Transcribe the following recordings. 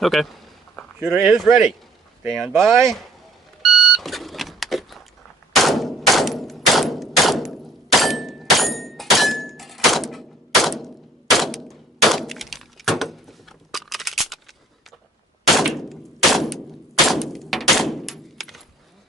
Okay. Shooter is ready. Stand by.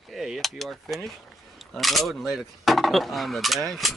Okay, if you are finished, unload and lay it on the dash.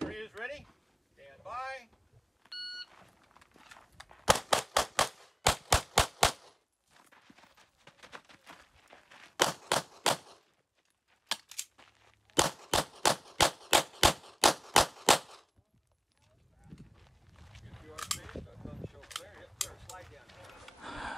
Shooter is ready. Stand by.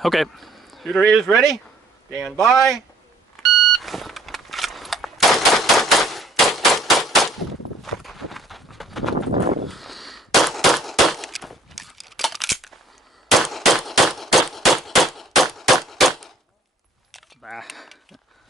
Okay. Shooter is ready. Stand by.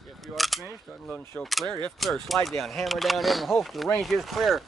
If you are finished, unload and show clear. If clear, slide down, hammer down in the holster. The range is clear.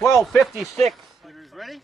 1256. Shooter's ready.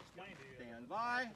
Stand by.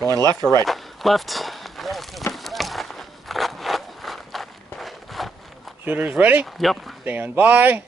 Going left or right? Left. Shooter's ready. Yep. Stand by.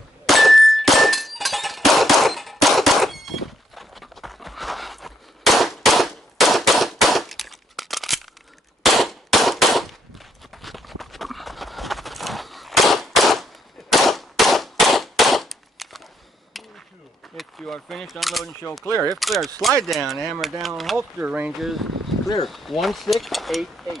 If you are finished, unload and show clear. If clear, slide down, hammer down, holster ranges clear. 1688.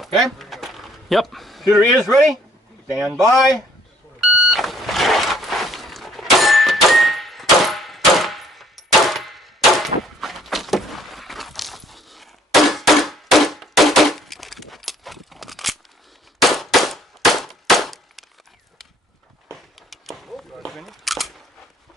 Okay? Yep. Shooter is ready. Stand by.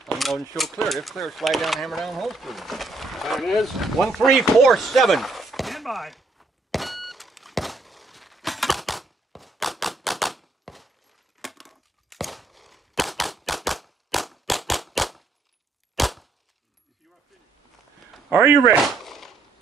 Unload and show clear. If clear, slide down, hammer down, holster. There it is. One, three, four, seven. Stand by. Are you ready?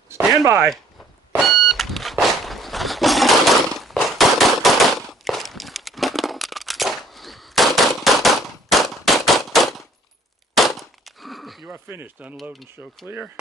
Stand by. You are finished. Unload and show clear.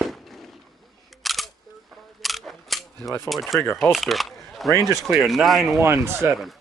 Left forward trigger, holster. Range is clear, 917.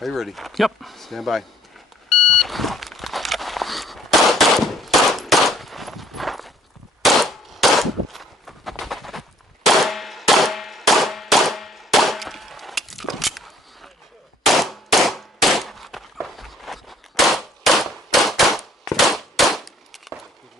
Are you ready? Yep. Stand by. Good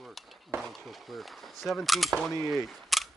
work. Now clear. 1728.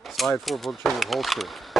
Slide four pull trigger holster.